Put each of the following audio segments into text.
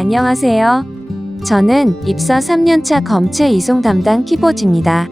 안녕하세요. 저는 입사 3년차 검체 이송 담당 키보드입니다.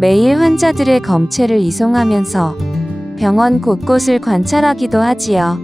매일 환자들의 검체를 이송하면서 병원 곳곳을 관찰하기도 하지요.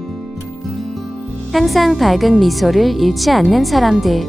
항상 밝은 미소를 잃지 않는 사람들.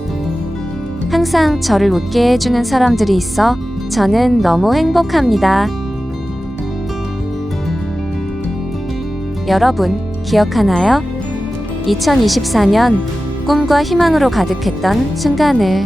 항상 저를 웃게 해주는 사람들이 있어 저는 너무 행복합니다. 여러분, 기억하나요? 2024년 꿈과 희망으로 가득했던 순간을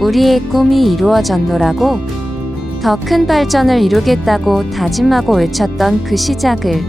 우리의 꿈이 이루어졌노라고 더 큰 발전을 이루겠다고 다짐하고 외쳤던 그 시작을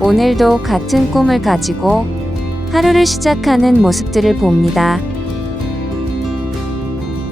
오늘도 같은 꿈을 가지고 하루를 시작하는 모습들을 봅니다.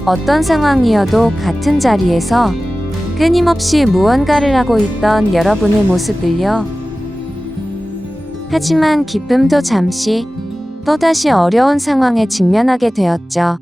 어떤 상황이어도 같은 자리에서 끊임없이 무언가를 하고 있던 여러분의 모습을요. 하지만 기쁨도 잠시 또다시 어려운 상황에 직면하게 되었죠.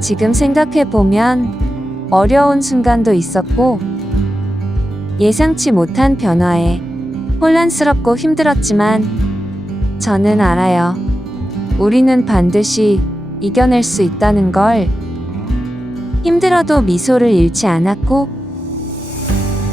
지금 생각해보면 어려운 순간도 있었고 예상치 못한 변화에 혼란스럽고 힘들었지만 저는 알아요. 우리는 반드시 이겨낼 수 있다는 걸 힘들어도 미소를 잃지 않았고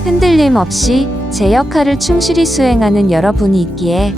흔들림 없이 제 역할을 충실히 수행하는 여러분이 있기에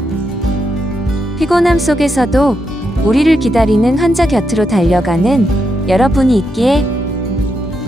피곤함 속에서도 우리를 기다리는 환자 곁으로 달려가는 여러분이 있기에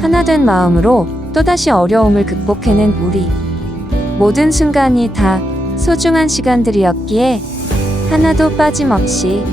하나된 마음으로 또다시 어려움을 극복해낸 우리 모든 순간이 다 소중한 시간들이었기에 하나도 빠짐없이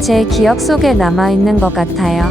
제 기억 속에 남아있는 것 같아요.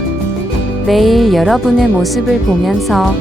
매일 여러분의 모습을 보면서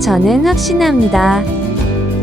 저는 확신합니다.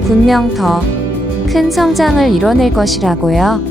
분명 더 큰 성장을 이뤄낼 것이라고요.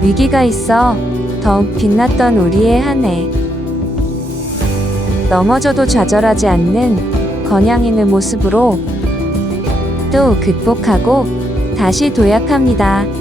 위기가 있어 더욱 빛났던 우리의 한 해. 넘어져도 좌절하지 않는 건양인의 모습으로 또 극복하고 다시 도약합니다.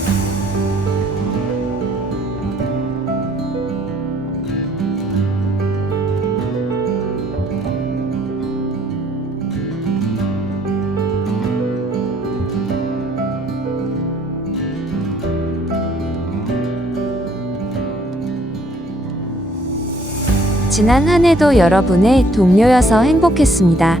지난 한 해도 여러분의 동료여서 행복했습니다.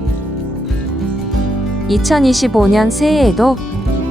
2025년 새해에도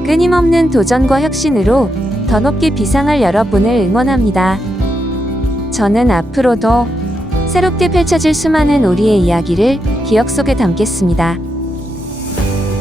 끊임없는 도전과 혁신으로 더 높게 비상할 여러분을 응원합니다. 저는 앞으로도 새롭게 펼쳐질 수많은 우리의 이야기를 기억 속에 담겠습니다.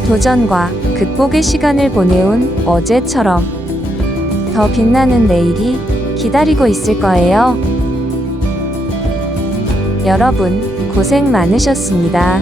도전과 극복의 시간을 보내온 어제처럼 더 빛나는 내일이 기다리고 있을 거예요. 여러분, 고생 많으셨습니다.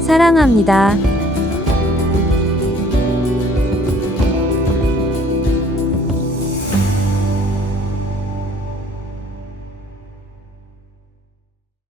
사랑합니다.